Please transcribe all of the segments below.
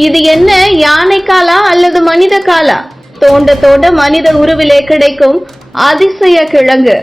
இது என்ன யானை காலா அல்லது மனித காலா? தோண்ட தோண்ட மனித உருவிலே கிடைக்கும் அதிசய கிழங்கு.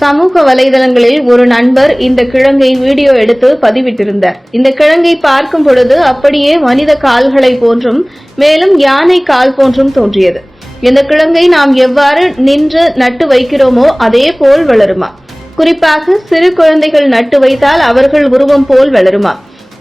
சமூக வலைதளங்களில் ஒரு நண்பர் இந்த கிழங்கை வீடியோ எடுத்து பதிவிட்டிருந்தார். இந்த கிழங்கை பார்க்கும் பொழுது அப்படியே மனித கால்களை போன்றும் மேலும் யானை கால் போன்றும் தோன்றியது. இந்த கிழங்கை நாம் எவ்வாறு நின்று நட்டு வைக்கிறோமோ அதே போல் வளருமா? குறிப்பாக சிறு குழந்தைகள் நட்டு வைத்தால் அவர்கள் உருவம் போல் வளருமா?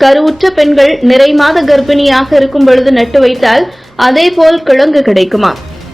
கருவுற்ற பெண்கள் நிறை மாத கர்ப்பிணியாக இருக்கும் பொழுது நட்டு வைத்தால் அதே போல் கிழங்கு கிடைக்குமா?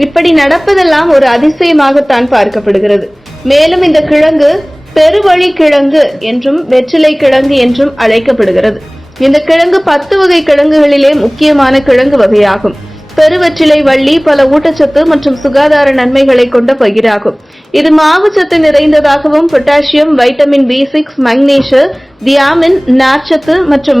இப்படி நடப்பதெல்லாம் ஒரு அதிசயமாகத்தான் பார்க்கப்படுகிறது. மேலும் இந்த கிழங்கு பெருவழி கிழங்கு என்றும் வெற்றிலை கிழங்கு என்றும் அழைக்கப்படுகிறது. இந்த கிழங்கு பத்து வகை கிழங்குகளிலே முக்கியமான கிழங்கு வகையாகும். பெருவெற்றிலை வள்ளி பல ஊட்டச்சத்து மற்றும் சுகாதார நன்மைகளை கொண்ட பயிராகும். இது மாவுச்சத்து நிறைந்ததாகவும் potassium vitamin B six magnesium thiamine நார்ச்சத்து மற்றும்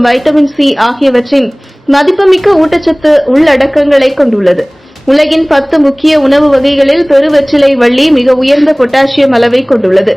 வைட்டமின் சி ஆகியவற்றின் மதிப்புமிக்க ஊட்டச்சத்து உள்ளடக்கங்களை கொண்டுள்ளது. உலகின் பத்து முக்கிய உணவு வகைகளில் பெருவெற்றிலை வள்ளி மிக உயர்ந்த பொட்டாசியம் அளவை கொண்டுள்ளது.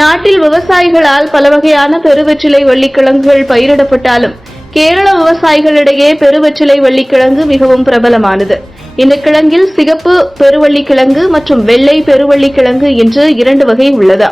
நாட்டில் விவசாயிகளால் பல வகையான பெருவெற்றிலை வள்ளி கிழங்குகள் பயிரிடப்பட்டாலும் கேரள விவசாயிகளிடையே பெருவெற்றிலை வள்ளிக்கிழங்கு மிகவும் பிரபலமானது. இந்த கிழங்கில் சிகப்பு பெருவள்ளிக்கிழங்கு மற்றும் வெள்ளை பெருவள்ளிக்கிழங்கு என்று இரண்டு வகை உள்ளதா.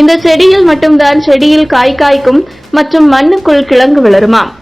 இந்த செடியில் மட்டும்தான் செடியில் காய் காய்க்கும் மற்றும் மண்ணுக்குள் கிழங்கு வளருமாம்.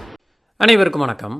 அனைவருக்கும் வணக்கம்.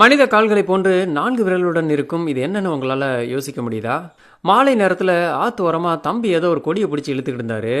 மனித கால்களை போன்று நான்கு விரலுடன் இருக்கும் இது என்னன்னு உங்களால் யோசிக்க முடியுதா? மாலை நேரத்தில் ஆத்து ஓரமாக தம்பி ஏதோ ஒரு கொடியை பிடிச்சி இழுத்துக்கிட்டு இருந்தாரு.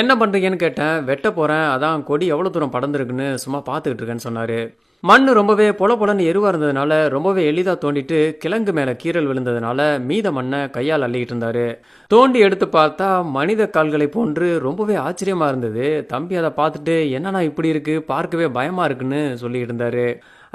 என்ன பண்ணுறீங்கன்னு கேட்டேன். வெட்ட போகிறேன் அதான் கொடி எவ்வளோ தூரம் படந்துருக்குன்னு சும்மா பார்த்துக்கிட்டு இருக்கேன்னு சொன்னார். மண் ரொம்பவே பொல பொலன்னு எருவாக இருந்ததுனால ரொம்பவே எளிதாக தோண்டிட்டு கிழங்கு மேலே கீறல் விழுந்ததுனால மீத மண்ணை கையால் அள்ளிக்கிட்டு இருந்தாரு. தோண்டி எடுத்து பார்த்தா மனித கால்களை போன்று ரொம்பவே ஆச்சரியமாக இருந்தது. தம்பி அதை பார்த்துட்டு என்னண்ணா இப்படி இருக்கு? பார்க்கவே பயமாக இருக்குன்னு சொல்லிக்கிட்டு இருந்தாரு.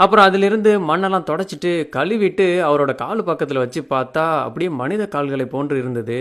அப்புறம் அதிலிருந்து மண்ணெல்லாம் தொடச்சிட்டு கழுவிட்டு அவரோட கால் பக்கத்தில் வச்சு பார்த்தா அப்படியே மனித கால்களை போன்று இருந்தது.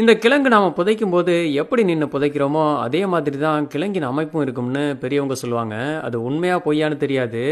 இந்த கிழங்கு நாம் புதைக்கும் போது எப்படி நின்று புதைக்கிறோமோ அதே மாதிரி தான் கிழங்கின் அமைப்பும் இருக்கும்னு பெரியவங்க சொல்லுவாங்க. அது உண்மையாக பொய்யான்னு தெரியாது.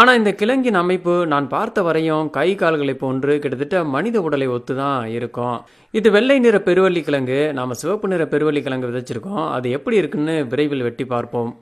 ஆனால் இந்த கிழங்கின் அமைப்பு நான் பார்த்த வரையும் கை கால்களை போன்று கிட்டத்தட்ட மனித உடலை ஒத்து தான் இருக்கும். இது வெள்ளை நிற பெருவள்ளி கிழங்கு. நாம் சிவப்பு நிற பெருவள்ளி கிழங்கு விதைச்சிருக்கோம். அது எப்படி இருக்குன்னு விரைவில் வெட்டி பார்ப்போம்.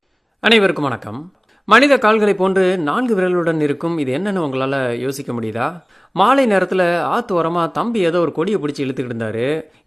அனைவருக்கும் வணக்கம். மனித கால்களை போன்று நான்கு விரலுடன் இருக்கும் இது என்னன்னு உங்களால் யோசிக்க முடியுதா? மாலை நேரத்தில் ஆற்று ஓரமாக தம்பி ஏதோ ஒரு கொடியை பிடிச்சி இழுத்துக்கிட்டு இருந்தாரு.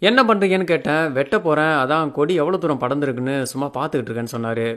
என்ன பண்ணுறீங்கன்னு கேட்டேன். வெட்ட போகிறேன் அதான் கொடி எவ்வளோ தூரம் படர்ந்துருக்குன்னு சும்மா பார்த்துக்கிட்டு இருக்கேன்னு சொன்னார்.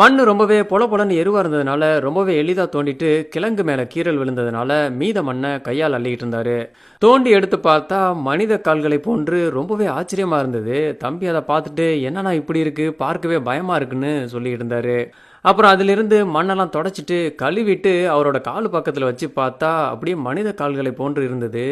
மண் ரொம்பவே பொல பொலன்னு எருவாக இருந்ததுனால ரொம்பவே எளிதாக தோண்டிட்டு கிழங்கு மேலே கீறல் விழுந்ததுனால மீத மண்ணை கையால் அள்ளிக்கிட்டு இருந்தாரு. தோண்டி எடுத்து பார்த்தா மனித கால்களை போன்று ரொம்பவே ஆச்சரியமாக இருந்தது. தம்பி அதை பார்த்துட்டு என்னண்ணா இப்படி இருக்கு? பார்க்கவே பயமாக இருக்குன்னு சொல்லிக்கிட்டு இருந்தாரு. அப்புறம் அதிலிருந்து மண்ணெல்லாம் தொடச்சிட்டு கழுவிட்டு அவரோட கால் பக்கத்தில் வச்சு பார்த்தா அப்படியே மனித கால்களை போன்று இருந்தது.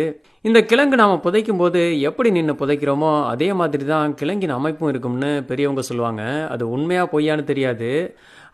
இந்த கிழங்கு நாம் புதைக்கும் போது எப்படி நின்று புதைக்கிறோமோ அதே மாதிரி தான் கிழங்கின் அமைப்பும் இருக்கும்னு பெரியவங்க சொல்லுவாங்க. அது உண்மையாக பொய்யான்னு தெரியாது.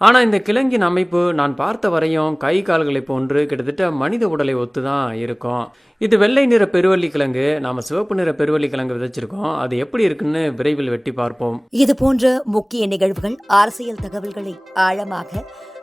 ஆனால் இந்த கிழங்கின் அமைப்பு நான் பார்த்த வரையும் கை கால்களை போன்று கிட்டத்தட்ட மனித உடலை ஒத்து தான் இருக்கும். இது வெள்ளை நிற பெருவள்ளி கிழங்கு நாம் சிவப்பு நிற பெருவள்ளி கிழங்கு விதைச்சிருக்கோம். அது எப்படி இருக்குன்னு விரைவில் வெட்டி பார்ப்போம். இது போன்ற முக்கிய நிகழ்வுகள் அரசியல் தகவல்களை ஆழமாக